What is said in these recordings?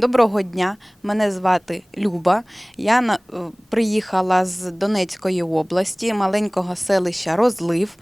Доброго дня, мене звати Люба. Я е, приїхала з Донецької області, маленького селища Розлив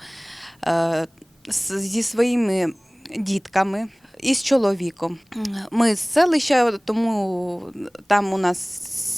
е, зі своїми дітками і з чоловіком. Ми з селища, тому там у нас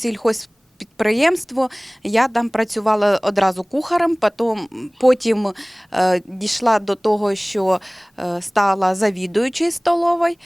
сільхозпідприємство. Я там працювала одразу кухарем, потім, потім е, дійшла до того, що е, стала завідуючою столовою.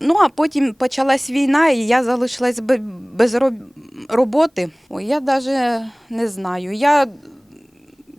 Ну, а потім почалась війна, і я залишилась без роботи. Ой, я навіть не знаю. Я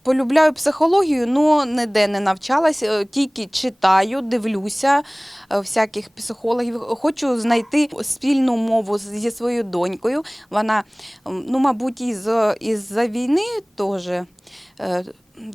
полюбляю психологію, але ніде не навчалась, е, тільки читаю, дивлюся е, всяких психологів. Хочу знайти спільну мову зі своєю донькою. Вона, ну, мабуть, із, із-за війни теж е,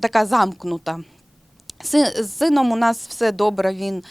така замкнута. З сином у нас все добре, він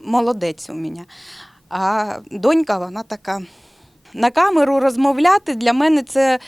молодець у мене. А донька, вона така. На камеру розмовляти для мене це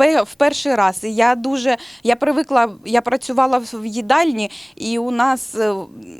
е, в перший раз. Я дуже я привикла, я працювала в в їдальні, і у нас е,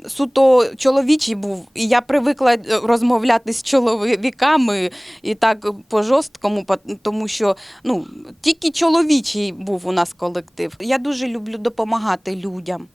суто чоловічий був. І я привикла е, розмовляти з чоловіками і так по жорсткому, тому що ну, тільки чоловічий був у нас колектив. Я дуже люблю допомагати людям.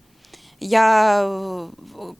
Я,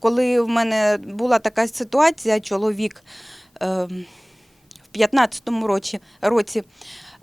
коли в мене була така ситуація, чоловік е, в 15-му році, році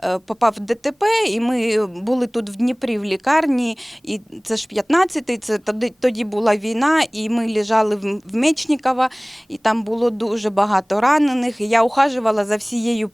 е, попав в ДТП, і ми були тут в Дніпрі в лікарні, і це ж 15-й, це тоді, тоді була війна, і ми лежали в, Мечникова, і там було дуже багато ранених. І я ухажувала за всією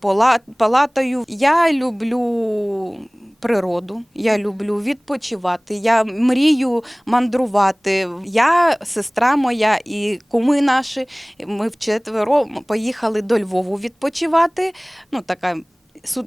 палатою. Я люблю природу, я люблю відпочивати, я мрію мандрувати. Я, сестра моя і куми наші, ми вчетверо поїхали до Львову відпочивати. Ну, така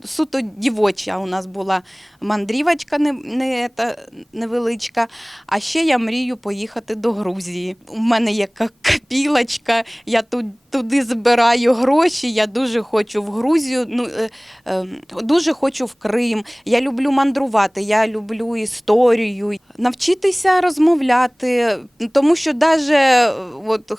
суто дівоча у нас була мандрівочка не, не, та, невеличка. А ще я мрію поїхати до Грузії. У мене є ка- копілочка, я тут, туди збираю гроші. Я дуже хочу в Грузію, ну, е, е, дуже хочу в Крим. Я люблю мандрувати, я люблю історію. Навчитися розмовляти, тому що даже, от,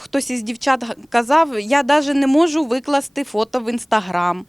хтось із дівчат казав, я навіть не можу викласти фото в інстаграм.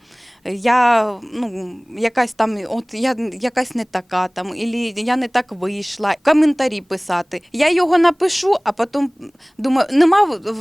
Я ну, якась там, от я якась не така там, ілі я не так вийшла. Коментарі писати. Я його напишу, а потім думаю, нема в-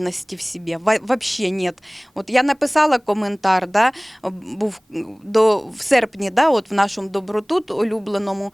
уверенності в себе. вообще нет. От я написала коментар, да, був до в серпні, да, от в нашому доброту улюбленому.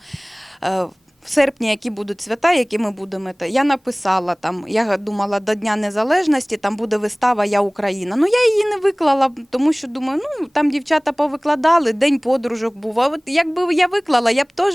В серпні, які будуть свята, які ми будемо. Я написала там, я думала, до Дня Незалежності там буде вистава Я Україна. Ну я її не виклала, тому що думаю, ну там дівчата повикладали, день подружок був. А от якби я виклала, я б теж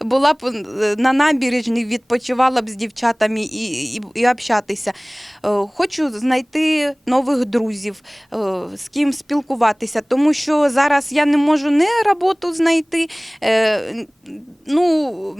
була б е, на набережній, відпочивала б з дівчатами і, і, і общатися. Е, Хочу знайти нових друзів, е, з ким спілкуватися, тому що зараз я не можу не роботу знайти. Ну,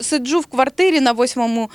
сиджу в квартирі на восьмому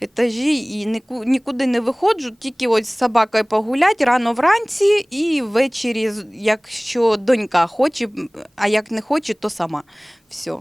етажі і нікуди не виходжу, тільки ось з собакою погулять рано вранці і ввечері, якщо донька хоче, а як не хоче, то сама. Все.